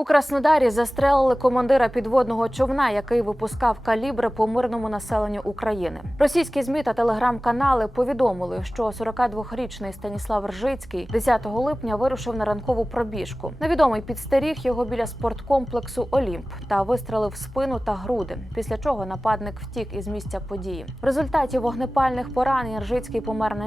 У Краснодарі застрелили командира підводного човна, який випускав калібри по мирному населенню України. Російські змі та телеграм-канали повідомили, що 42-річний Станіслав Ржицький 10 липня вирушив на ранкову пробіжку. Невідомий підстеріг його біля спорткомплексу Олімп та вистрелив в спину та груди. Після чого нападник втік із місця події. В результаті вогнепальних поранень Ржицький помер на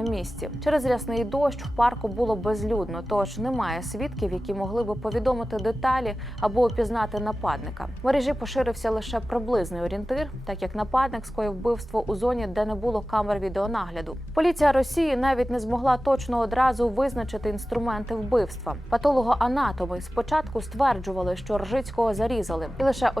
місці. Через рясний дощ в парку було безлюдно, тож немає свідків, які могли би повідомити деталі або опізнати нападника. В мережі поширився лише приблизний орієнтир, так як нападник скоїв вбивство у зоні, де не було камер відеонагляду. Поліція Росії навіть не змогла точно одразу визначити інструменти вбивства. Патологоанатоми спочатку стверджували, що Ржицького зарізали, і лише о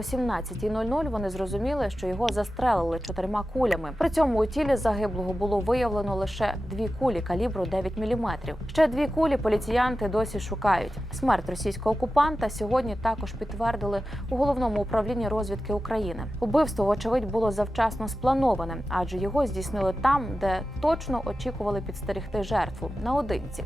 17.00 вони зрозуміли, що його застрелили чотирма кулями. При цьому у тілі загиблого було виявлено лише дві кулі калібру 9 мм. Ще дві кулі поліціянти досі шукають. Смерть російського окупанта сьогодні також підтвердили у головному управлінні розвідки України. Убивство, вочевидь, було завчасно сплановане, адже його здійснили там, де точно очікували підстерегти жертву наодинці.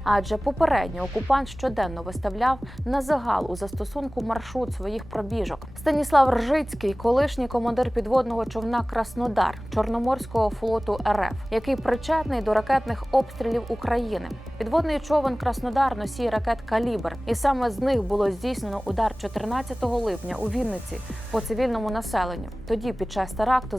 Адже попередньо окупант щоденно виставляв на загал у застосунку маршрут своїх пробіжок. Станіслав Ржицький, колишній командир підводного човна Краснодар Чорноморського флоту РФ, який причетний до ракетних обстрілів України. Підводний човен Краснодар носій ракет Калібр, і саме з них було здійснено удар 14 липня у Вінниці по цивільному населенню. Тоді під час теракту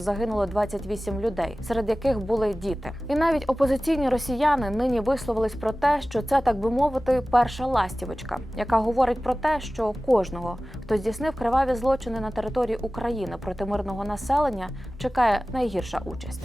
загинуло 28 людей, серед яких були діти. І навіть опозиційні росіяни нині висловились про те, що це так би мовити перша ластівочка, яка говорить про те, що кожного, хто здійснив криваві злочини на території України проти мирного населення, чекає найгірша участь.